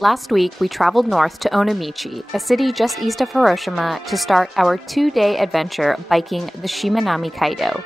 Last week, we traveled north to Onomichi, a city just east of Hiroshima, to start our two day adventure biking the Shimanami Kaido.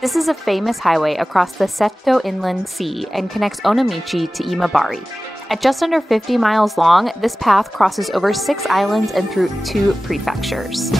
This is a famous highway across the Seto Inland Sea and connects Onomichi to Imabari. At just under 50 miles long, this path crosses over six islands and through two prefectures.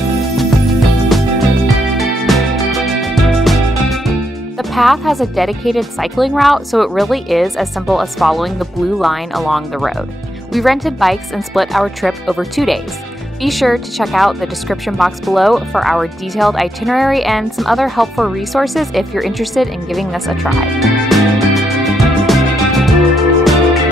The path has a dedicated cycling route, so it really is as simple as following the blue line along the road. We rented bikes and split our trip over two days. Be sure to check out the description box below for our detailed itinerary and some other helpful resources if you're interested in giving this a try.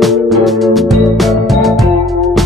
Thank you.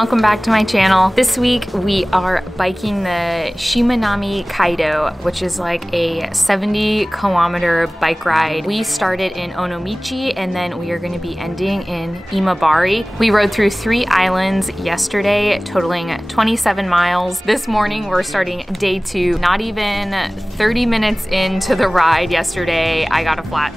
Welcome back to my channel. This week we are biking the Shimanami Kaido, which is like a 70 kilometer bike ride. We started in Onomichi and then we are going to be ending in Imabari. We rode through three islands yesterday, totaling 27 miles. This morning we're starting day two. Not even 30 minutes into the ride yesterday, I got a flat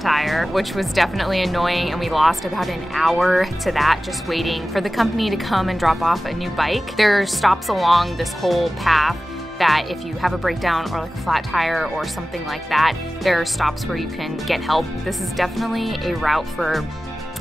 tire, which was definitely annoying and we lost about an hour to that just waiting for the company to come and drop off off a new bike, there are stops along this whole path that if you have a breakdown or like a flat tire or something like that, there are stops where you can get help. This is definitely a route for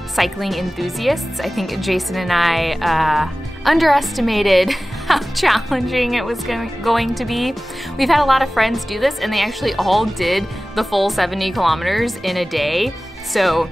cycling enthusiasts. I think Jason and I uh, underestimated how challenging it was going to be. We've had a lot of friends do this and they actually all did the full 70 kilometers in a day. So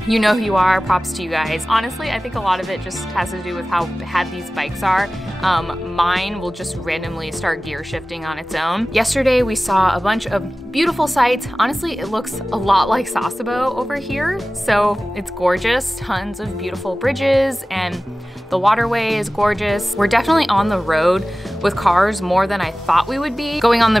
you know who you are, props to you guys. Honestly, I think a lot of it just has to do with how bad these bikes are. Um, mine will just randomly start gear shifting on its own. Yesterday, we saw a bunch of beautiful sights. Honestly, it looks a lot like Sasebo over here, so it's gorgeous. Tons of beautiful bridges and the waterway is gorgeous. We're definitely on the road with cars more than I thought we would be. Going on the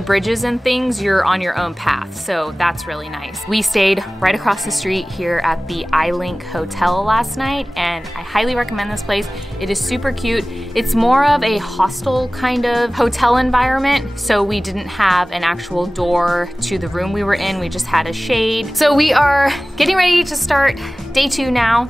bridges and things, you're on your own path, so that's really nice. We stayed right across the street here at the iLink Hotel last night, and I highly recommend this place. It is super cute. It's more of a hostel kind of hotel environment, so we didn't have an actual door to the room we were in. We just had a shade. So we are getting ready to start day two now.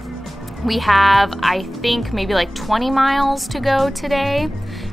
We have, I think, maybe like 20 miles to go today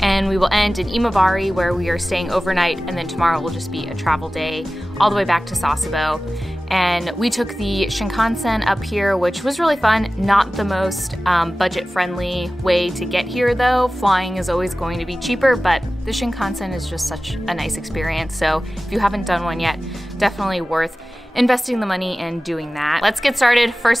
and we will end in Imabari where we are staying overnight and then tomorrow will just be a travel day all the way back to Sasebo. And we took the Shinkansen up here, which was really fun. Not the most um, budget friendly way to get here though. Flying is always going to be cheaper, but the Shinkansen is just such a nice experience. So if you haven't done one yet, definitely worth investing the money and doing that. Let's get started. First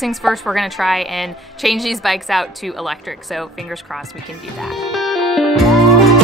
things first, we're gonna try and change these bikes out to electric. So fingers crossed we can do that. Música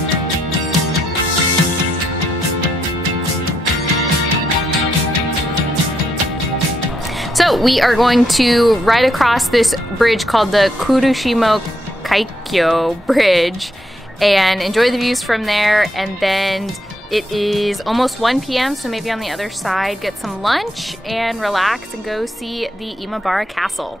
we are going to ride across this bridge called the Kurushima Kaikyo Bridge and enjoy the views from there. And then it is almost 1 p.m., so maybe on the other side, get some lunch and relax and go see the Imabari Castle.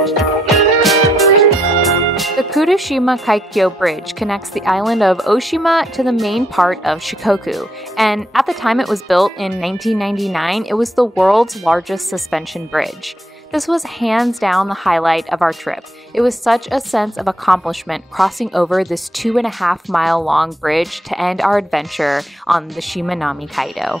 Kurushima Kaikyo Bridge connects the island of Oshima to the main part of Shikoku, and at the time it was built in 1999, it was the world's largest suspension bridge. This was hands down the highlight of our trip. It was such a sense of accomplishment crossing over this two and a half mile long bridge to end our adventure on the Shimanami Kaido.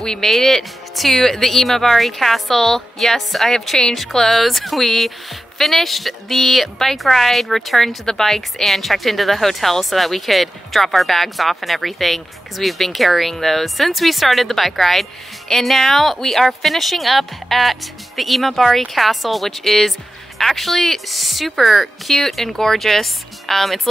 We made it to the Imabari Castle. Yes, I have changed clothes. We finished the bike ride, returned to the bikes, and checked into the hotel so that we could drop our bags off and everything because we've been carrying those since we started the bike ride. And now we are finishing up at the Imabari Castle, which is actually super cute and gorgeous. Um, it's a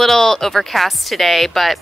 little overcast today, but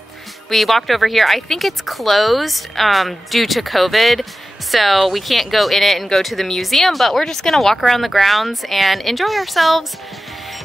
we walked over here. I think it's closed um, due to COVID, so we can't go in it and go to the museum, but we're just gonna walk around the grounds and enjoy ourselves.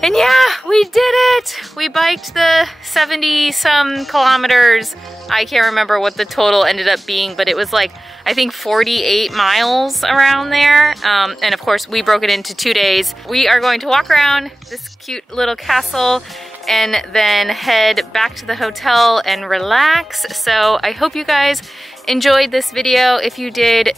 And yeah, we did it! We biked the 70 some kilometers. I can't remember what the total ended up being, but it was like, I think 48 miles around there. Um, and of course, we broke it into two days. We are going to walk around this cute little castle and then head back to the hotel and relax. So I hope you guys enjoyed this video. If you did,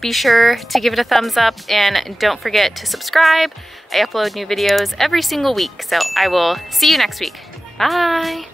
be sure to give it a thumbs up and don't forget to subscribe. I upload new videos every single week, so I will see you next week. Bye!